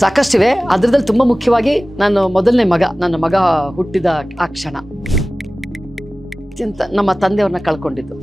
ಸಾಕಷ್ಟಿವೆ. ಅದ್ರದಲ್ಲಿ ತುಂಬ ಮುಖ್ಯವಾಗಿ ನಾನು ಮೊದಲನೇ ಮಗ, ನನ್ನ ಮಗ ಹುಟ್ಟಿದ ಆ ಕ್ಷಣ. ಚಿಂತ ನಮ್ಮ ತಂದೆಯವ್ರನ್ನ ಕಳ್ಕೊಂಡಿದ್ದು.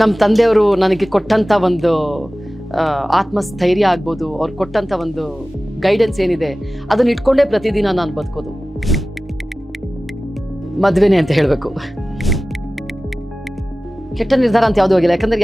ನಮ್ಮ ತಂದೆಯವರು ನನಗೆ ಕೊಟ್ಟಂಥ ಒಂದು ಆತ್ಮಸ್ಥೈರ್ಯ ಆಗ್ಬೋದು, ಅವ್ರು ಕೊಟ್ಟಂಥ ಒಂದು ಗೈಡೆನ್ಸ್ ಏನಿದೆ, ಅದನ್ನ ಇಟ್ಕೊಂಡೇ ಪ್ರತಿದಿನ ನಾನು ಬದುಕೋದು. ಮದುವೆನೇ ಅಂತ ಹೇಳಬೇಕು. ಕೆಟ್ಟ ನಿರ್ಧಾರ ಅಂತ ಯಾವುದೂ ಆಗಿಲ್ಲ ಯಾಕಂದ್ರೆ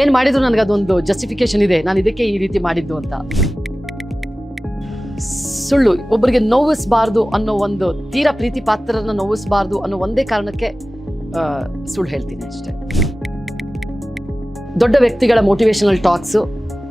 ಏನ್ ಮಾಡಿದ್ರು ನನಗೆ ಅದೊಂದು ಜಸ್ಟಿಫಿಕೇಶನ್ ಇದೆ. ನಾನು ಇದಕ್ಕೆ ಈ ರೀತಿ ಮಾಡಿದ್ದು ಅಂತ. ಸುಳ್ಳು. ಒಬ್ಬರಿಗೆ ನೋವಿಸಬಾರ್ದು ಅನ್ನೋ ಒಂದು ತೀರಾ ಪ್ರೀತಿ ಪಾತ್ರರನ್ನ ನೋವಿಸಬಾರ್ದು ಅನ್ನೋ ಒಂದೇ ಕಾರಣಕ್ಕೆ ಸುಳ್ಳು ಹೇಳ್ತೀನಿ ಅಷ್ಟೇ. ದೊಡ್ಡ ವ್ಯಕ್ತಿಗಳ ಮೋಟಿವೇಶನಲ್ ಟಾಕ್ಸು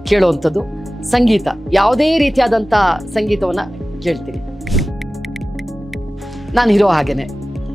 ಕೇಳುವಂಥದ್ದು. ಸಂಗೀತ, ಯಾವುದೇ ರೀತಿಯಾದಂಥ ಸಂಗೀತವನ್ನು ಕೇಳ್ತೀನಿ. ನಾನು ಇರೋ ಹಾಗೇನೆ.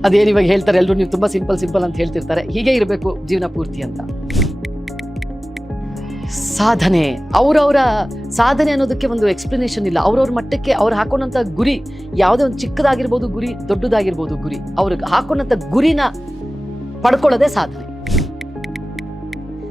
ಅದೇನಿವಾಗ ಹೇಳ್ತಾರೆ ಎಲ್ಲರೂ ನೀವು ತುಂಬ ಸಿಂಪಲ್ ಸಿಂಪಲ್ ಅಂತ ಹೇಳ್ತಿರ್ತಾರೆ. ಹೀಗೆ ಇರಬೇಕು ಜೀವನ ಪೂರ್ತಿ ಅಂತ. ಸಾಧನೆ, ಅವರವರ ಸಾಧನೆ ಅನ್ನೋದಕ್ಕೆ ಒಂದು ಎಕ್ಸ್ಪ್ಲನೇಷನ್ ಇಲ್ಲ. ಅವ್ರವ್ರ ಮಟ್ಟಕ್ಕೆ ಅವ್ರು ಹಾಕೊಂಡಂಥ ಗುರಿ, ಯಾವುದೇ ಒಂದು ಚಿಕ್ಕದಾಗಿರ್ಬೋದು ಗುರಿ, ದೊಡ್ಡದಾಗಿರ್ಬೋದು ಗುರಿ ಅವ್ರಿಗೆ ಹಾಕೊಂಡಂಥ ಗುರಿನ ಪಡ್ಕೊಳ್ಳೋದೇ ಸಾಧನೆ.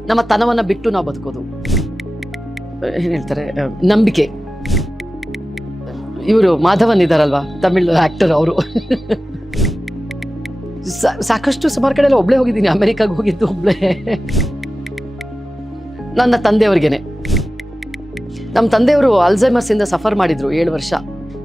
ನಮ್ಮ ತನವನ್ನು ಬಿಟ್ಟು ನಾವು ಬದುಕೋದು. ಏನ್ ಹೇಳ್ತಾರೆ ನಂಬಿಕೆ. ಇವರು ಮಾಧವನ್ ಇದ್ದಾರಲ್ವಾ ತಮಿಳ್ ಆ್ಯಕ್ಟರ್ ಅವರು. ಸಾಕಷ್ಟು ಸುಮಾರು ಕಡೆ ಎಲ್ಲ ಒಬ್ಳೆ ಹೋಗಿದ್ದೀನಿ, ಅಮೆರಿಕಾಗೆ ಹೋಗಿದ್ದು ಒಬ್ಳೆ. ನನ್ನ ತಂದೆಯವ್ರಿಗೇನೆ. ನಮ್ಮ ತಂದೆಯವರು ಅಲ್ಝೈಮರ್ಸಿಂದ ಸಫರ್ ಮಾಡಿದ್ರು ಏಳು ವರ್ಷ.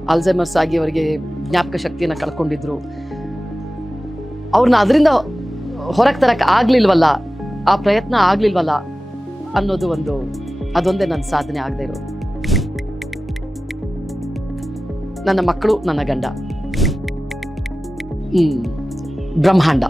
ಅಲ್ಝೈಮರ್ಸ್ ಆಗಿ ಅವರಿಗೆ ಜ್ಞಾಪಕ ಶಕ್ತಿಯನ್ನ ಕಳ್ಕೊಂಡಿದ್ರು. ಅವ್ರನ್ನ ಅದರಿಂದ ಹೊರಗೆ ತರಕ್ಕೆ ಆಗ್ಲಿಲ್ವಲ್ಲ, ಆ ಪ್ರಯತ್ನ ಆಗ್ಲಿಲ್ವಲ್ಲ ಅನ್ನೋದು ಒಂದು, ಅದೊಂದೇ ನನ್ನ ಸಾಧನೆ ಆಗದೆ ಇರೋದು. ನನ್ನ ಮಕ್ಕಳು, ನನ್ನ ಗಂಡ. ಹ್ಮ್, ಬ್ರಹ್ಮಾಂಡ.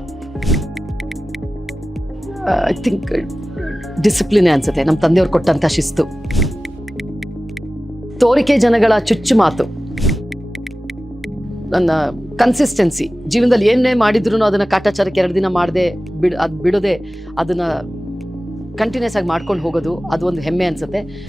ಐ ಥಿಂಕ್ ಡಿಸಿಪ್ಲಿನೇ ಅನ್ಸುತ್ತೆ. ನಮ್ಮ ತಂದೆಯವ್ರು ಕೊಟ್ಟಂತ ಶಿಸ್ತು. ತೋರಿಕೆ ಜನಗಳ ಚುಚ್ಚು ಮಾತು. ನನ್ನ ಕನ್ಸಿಸ್ಟೆನ್ಸಿ ಜೀವನದಲ್ಲಿ ಏನೇ ಮಾಡಿದ್ರು ಅದನ್ನ ಕಾಟಾಚಾರಕ್ಕೆ ಎರಡು ದಿನ ಮಾಡದೆ, ಬಿಡ್, ಅದು ಬಿಡದೆ ಅದನ್ನ ಕಂಟಿನ್ಯೂಸ್ ಆಗಿ ಮಾಡ್ಕೊಂಡು ಹೋಗೋದು, ಅದು ಒಂದು ಹೆಮ್ಮೆ ಅನ್ಸುತ್ತೆ.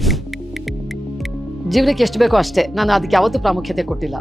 ಜೀವನಕ್ಕೆ ಎಷ್ಟು ಬೇಕೋ ಅಷ್ಟೇ. ನಾನು ಅದಕ್ಕೆ ಯಾವತ್ತೂ ಪ್ರಾಮುಖ್ಯತೆ ಕೊಟ್ಟಿಲ್ಲ.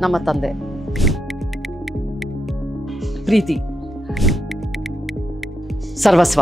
ನಮ್ಮ ತಂದೆ. ಪ್ರೀತಿ. ಸರ್ವಸ್ವ.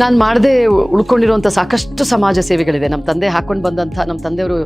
ನಾನು ಮಾಡದೆ ಉಳ್ಕೊಂಡಿರುವಂಥ ಸಾಕಷ್ಟು ಸಮಾಜ ಸೇವೆಗಳಿದೆ ನಮ್ಮ ತಂದೆ ಹಾಕೊಂಡು ಬಂದಂಥ ನಮ್ಮ ತಂದೆಯವರು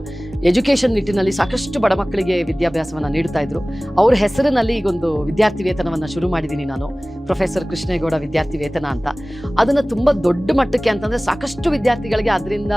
ಎಜುಕೇಷನ್ ನಿಟ್ಟಿನಲ್ಲಿ ಸಾಕಷ್ಟು ಬಡ ಮಕ್ಕಳಿಗೆ ವಿದ್ಯಾಭ್ಯಾಸವನ್ನು ನೀಡ್ತಾ ಇದ್ರು. ಅವ್ರ ಹೆಸರಿನಲ್ಲಿ ಈಗೊಂದು ವಿದ್ಯಾರ್ಥಿ ವೇತನವನ್ನು ಶುರು ಮಾಡಿದ್ದೀನಿ ನಾನು. ಪ್ರೊಫೆಸರ್ ಕೃಷ್ಣೇಗೌಡ ವಿದ್ಯಾರ್ಥಿ ವೇತನ ಅಂತ. ಅದನ್ನು ತುಂಬ ದೊಡ್ಡ ಮಟ್ಟಕ್ಕೆ ಅಂತಂದರೆ ಸಾಕಷ್ಟು ವಿದ್ಯಾರ್ಥಿಗಳಿಗೆ ಅದರಿಂದ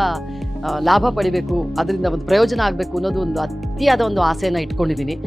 ಲಾಭ ಪಡಿಬೇಕು, ಅದರಿಂದ ಒಂದು ಪ್ರಯೋಜನ ಆಗಬೇಕು ಅನ್ನೋದು ಒಂದು ಅತಿಯಾದ ಒಂದು ಆಸೆಯನ್ನು ಇಟ್ಕೊಂಡಿದ್ದೀನಿ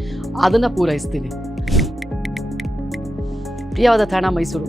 ಅದನ್ನು ಪೂರೈಸ್ತೀನಿ. ಪ್ರಿಯವಾದ ತಾಣ ಮೈಸೂರು.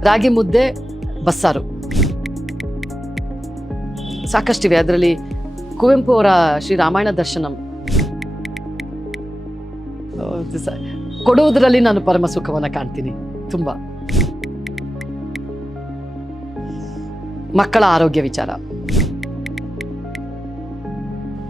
ರಾಗಿ ಮುದ್ದೆ, ಬಸ್ಸಾರು. ಸಾಕಷ್ಟಿವೆ, ಅದರಲ್ಲಿ ಕುವೆಂಪು ಅವರ ಶ್ರೀ ರಾಮಾಯಣ ದರ್ಶನಂ. ಕೊಡುವುದರಲ್ಲಿ ನಾನು ಪರಮ ಸುಖವನ್ನು ಕಾಣ್ತೀನಿ, ತುಂಬ. ಮಕ್ಕಳ ಆರೋಗ್ಯ ವಿಚಾರ.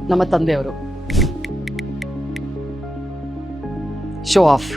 ನಮ್ಮ ತಂದೆಯವರು. ಶೋ ಆಫ್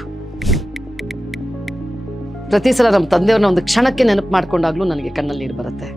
ಪ್ರತಿ ಸಲ ನಮ್ಮ ತಂದೆಯವ್ರನ್ನ ಒಂದು ಕ್ಷಣಕ್ಕೆ ನೆನಪು ಮಾಡ್ಕೊಂಡಾಗ್ಲೂ ನನಗೆ ಕಣ್ಣಲ್ಲಿ ನೀರು ಬರುತ್ತೆ.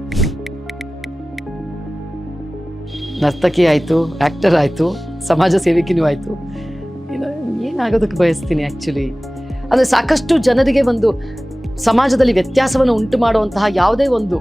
ನರ್ತಕಿ ಆಯಿತು ಆ್ಯಕ್ಟರ್ ಆಯಿತು, ಸಮಾಜ ಸೇವಕಿನೂ ಆಯಿತು. ಏನಾಗೋದಕ್ಕೆ ಬಯಸ್ತೀನಿ ಆ್ಯಕ್ಚುಲಿ ಅಂದರೆ ಸಾಕಷ್ಟು ಜನರಿಗೆ ಒಂದು ಸಮಾಜದಲ್ಲಿ ವ್ಯತ್ಯಾಸವನ್ನು ಉಂಟು ಮಾಡುವಂತಹ ಯಾವುದೇ ಒಂದು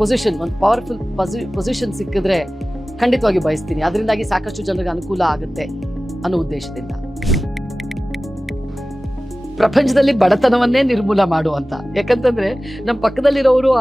ಪೊಸಿಷನ್ ಒಂದು ಪವರ್ಫುಲ್ ಪೊಸಿಷನ್ ಸಿಕ್ಕಿದ್ರೆ ಖಂಡಿತವಾಗಿ ಬಯಸ್ತೀನಿ. ಅದರಿಂದಾಗಿ ಸಾಕಷ್ಟು ಜನರಿಗೆ ಅನುಕೂಲ ಆಗುತ್ತೆ ಅನ್ನೋ ಉದ್ದೇಶದಿಂದ. ಪ್ರಪಂಚದಲ್ಲಿ ಬಡತನವನ್ನೇ ನಿರ್ಮೂಲ ಮಾಡುವಂತ ಯಾಕಂತಂದ್ರೆ ನಮ್ಮ ಪಕ್ಕದಲ್ಲಿರೋರು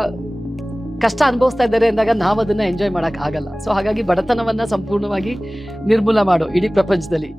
ಕಷ್ಟ ಅನುಭವಿಸ್ತಾ ಇದ್ದಾರೆ ಅಂದಾಗ ನಾವು ಅದನ್ನ ಎಂಜಾಯ್ ಮಾಡಕ್ ಆಗಲ್ಲ. ಸೊ ಹಾಗಾಗಿ ಬಡತನವನ್ನ ಸಂಪೂರ್ಣವಾಗಿ ನಿರ್ಮೂಲ ಮಾಡು ಇಡೀ ಪ್ರಪಂಚದಲ್ಲಿ.